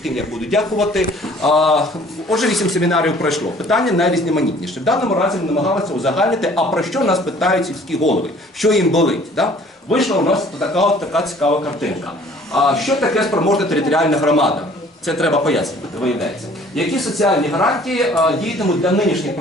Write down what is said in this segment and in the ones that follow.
перед тим, як буду дякувати. А, Отже, вісім семінарів пройшло. Питання найрізноманітніше. В даному разі ми намагалися узагальнити, а про що нас питають сільські голови, що їм болить. Да? Вийшла у нас така, така цікава картинка. А що таке спроможна територіальна громада? Це треба пояснювати, виявляється. Які соціальні гарантії а, діятимуть для нинішніх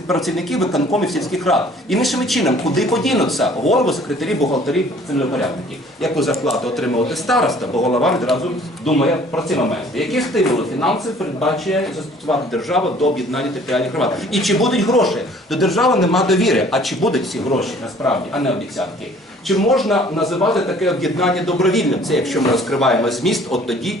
працівників виконкомів сільських рад? І іншими чином, куди подінуться голови, секретарі, бухгалтері, землепорядники? Яку зарплату отримувати староста, бо голова відразу думає про ці моменти. Які стимули фінансові передбачає застосувати держава до об'єднання територіальних громад? І чи будуть гроші? До держави нема довіри. А чи будуть ці гроші насправді, а не обіцянки? Чи можна називати таке об'єднання добровільним? Це якщо ми розкриваємо зміст, от тоді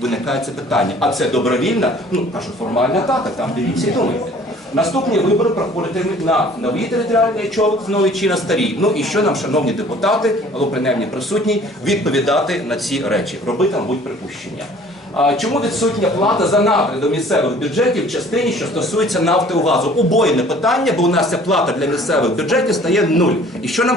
виникає це питання. А це добровільна? Ну кажуть, формальна так, а там дивіться і думайте. Наступні вибори проходитимуть на новій територіальній човик в новій чи на старій. Ну і що нам, шановні депутати, або принаймні присутні, відповідати на ці речі, робити, мабуть, припущення. А Чому відсутня плата за нафти до місцевих бюджетів в частині, що стосується нафти і газу? Убойне питання, бо у нас ця плата для місцевих бюджетів стає нуль. І що нам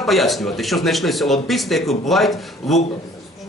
пояснювати? Що знайшлися лобісти, які вбивають в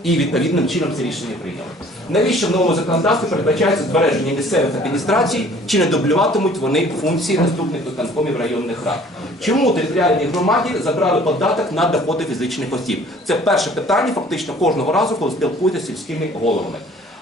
і відповідним чином це рішення прийняли. Навіщо в новому законодавстві передбачається збереження місцевих адміністрацій, чи не дублюватимуть вони функції наступних виконкомів районних рад? Чому територіальній громаді забрали податок на доходи фізичних осіб? Це перше питання фактично кожного разу, коли спілкуєтеся з сільськими головами.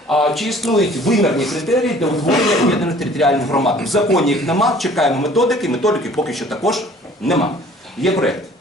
А чи існують вимірні критерії для утворення об'єднаних територіальних громад? В законі їх нема, чекаємо методики, методики поки що також нема. Є проєкт.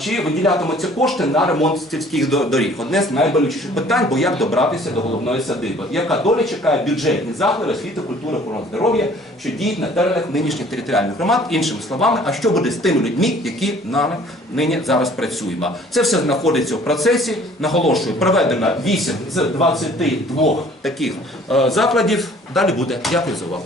Чи виділятимуться кошти на ремонт сільських доріг? Одне з найболючіших питань, бо як добратися до головної садиби? Яка доля чекає бюджетні заклади освіти, культури, охорони здоров'я, що діють на теренах нинішніх територіальних громад? Іншими словами, а що буде з тими людьми, які нами нині зараз працюємо? Це все знаходиться в процесі. Наголошую, проведено 8 з 22 таких е, закладів. Далі буде. Дякую за увагу.